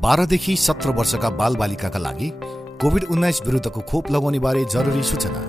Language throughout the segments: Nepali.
बाह्रदेखि सत्र वर्षका बालबालिकाका लागि कोभिड उन्नाइस विरुद्धको खोप लगाउने बारे जरुरी सूचना।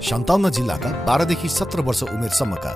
सन्ताउन्न जिल्लाका बाह्रदेखि सत्र वर्ष उमेरसम्मका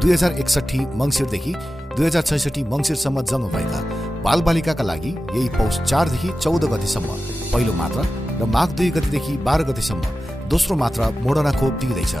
दुई हजार एकसठी मङ्सिरदेखि दुई हजार छैसठी मङ्सिरसम्म जन्म भएका बालबालिकाका लागि यही पौष चारदेखि चौध गतिसम्म पहिलो मात्रा र माघ दुई गतिदेखि बाह्र गतिसम्म दोस्रो मात्रा मोडर्ना खोप दिइँदैछ।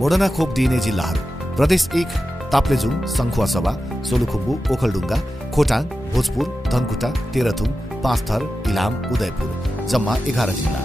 मोडर्ना खोप दिइने जिल्लाहरू प्रदेश एक ताप्लेजुङ सङ्खुवासभा सोलुखुम्बु ओखलडुङ्गा खोटाङ भोजपुर धनकुटा तेह्रथुम पाँचथर इलाम उदयपुर जम्मा एघार जिल्ला।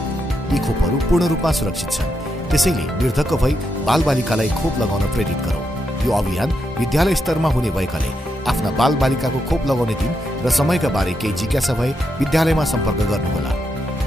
यी खोपहरू पूर्ण रूपमा सुरक्षित छन्। त्यसैले निर्धक्क भई बालबालिकालाई खोप लगाउन प्रेरित गरौँ। यो अभियान विद्यालय स्तरमा हुने भएकाले आफ्ना बालबालिकाको खोप लगाउने दिन र समयका बारे केही जिज्ञासा भए विद्यालयमा सम्पर्क गर्नुहोला।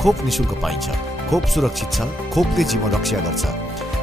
खोप निशुल्क पाइन्छ। खोप सुरक्षित छ। खोपले जीवन रक्षा गर्छ।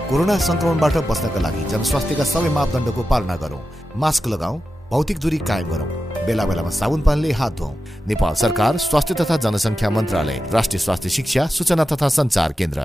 कोरोना संक्रमणबाट बच्नका लागि जनस्वास्थ्यका सबै मापदण्डको पालना गरौँ। मास्क लगाऊ भौतिक दूरी कायम गरौँ। बेला बेलामा साबुन पानीले हात धुवौँ नेपाल सरकार स्वास्थ्य तथा जनसङ्ख्या मन्त्रालय राष्ट्रिय स्वास्थ्य शिक्षा सूचना तथा संचार केन्द्र।